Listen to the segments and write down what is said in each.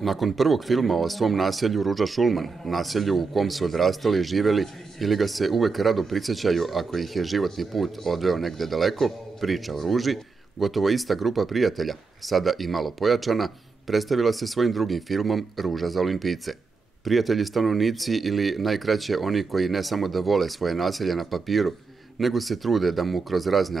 Nakon prvog filma o svom naselju Ruža Šulman, naselju u kom su odrastali i živeli ili ga se uvek rado prisjećaju ako ih je životni put odveo negde daleko, priča o Ruži, gotovo ista grupa prijatelja, sada i malo pojačana, predstavila se svojim drugim filmom Ruža za olimpijce. Prijatelji stanovnici ili najkraće oni koji ne samo da vole svoje naselje na papiru, nego se trude da mu kroz razne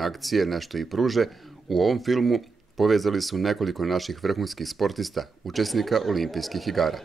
akcije nešto i pruže, u ovom filmu povezali su nekoliko naših vrhunskih sportista, učesnika olimpijskih igara.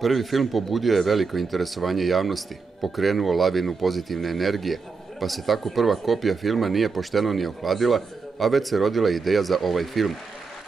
Prvi film pobudio je veliko interesovanje javnosti, pokrenuo lavinu pozitivne energije, pa se tako prva kopija filma nije pošteno ni ohladila, a već se rodila ideja za ovaj film,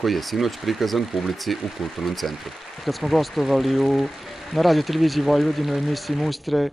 koji je sinoć prikazan publici u Kulturnom centru. Kad smo gostovali u, na radio televiziji Vojvodinu emisiji Mustre, e,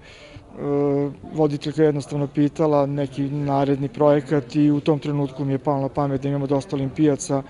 voditeljka jednostavno pitala neki naredni projekat i u tom trenutku mi je palo na pamet da imamo dosta olimpijaca.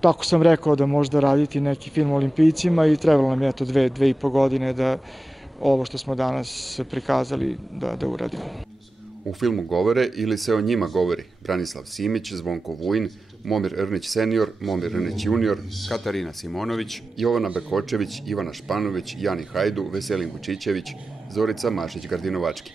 Tako sam rekao da možda raditi neki film o olimpijcima i trebalo nam je to dve, dve i po godine da ovo što smo danas prikazali da, da uradimo. U filmu govore ili se o njima govori Branislav Simić, Zvonko Vujin, Momir Rnić senior, Momir Rnić junior, Katarina Simonović, Jovana Bekočević, Ivana Španović, Jani Hajdu, Veselin Vučićević, Zorica Mašić-Gardinovački.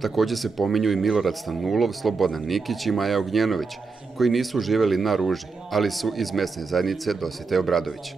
Takođe se pominju i Milorad Stanulov, Slobodan Nikić i Maja Ognjenović, koji nisu živeli na Ruži, ali su iz mesne zajednice Dosite Obradović.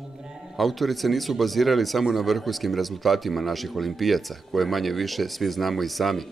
Autorice nisu bazirali samo na vrhunskim rezultatima naših olimpijaca, koje manje više svi znamo i sami,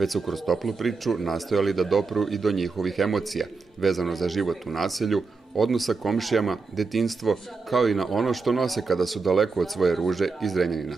već su kroz toplu priču nastojali da dopru i do njihovih emocija, vezano za život u naselju, odnos sa komšijama, detinstvo, kao i na ono što nose kada su daleko od svoje ruže iz Renjanina.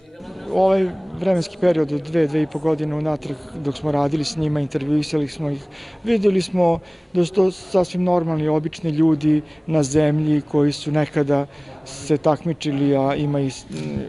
Ovaj vremenski period od dve, dve i po godine unatrag dok smo radili s njima, intervjuisali smo ih, videli smo da su to sasvim normalni, obični ljudi na zemlji koji su nekada se takmičili, a ima i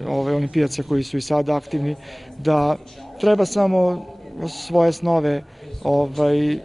ove olimpijaca koji su i sada aktivni, da treba samo svoje snove ovaj,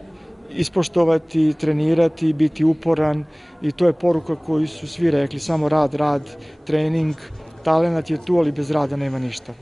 ispoštovati, trenirati, biti uporan i to je poruka koju su svi rekli, samo rad, rad, trening, talenat je tu, ali bez rada nema ništa.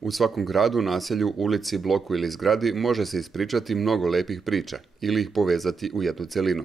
U svakom gradu, naselju, ulici, bloku ili zgradi može se ispričati mnogo lepih priča ili ih povezati u jednu celinu.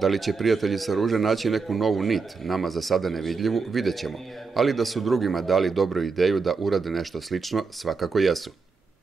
Da li će prijatelji sa Ruže naći neku novu nit, nama za sada nevidljivu, vidjet ćemo, ali da su drugima dali dobru ideju da urade nešto slično, svakako jesu.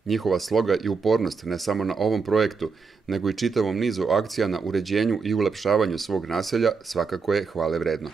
Njihova sloga i upornost ne samo na ovom projektu, nego i čitavom nizu akcija na uređenju i ulepšavanju svog naselja svakako je hvale vredno.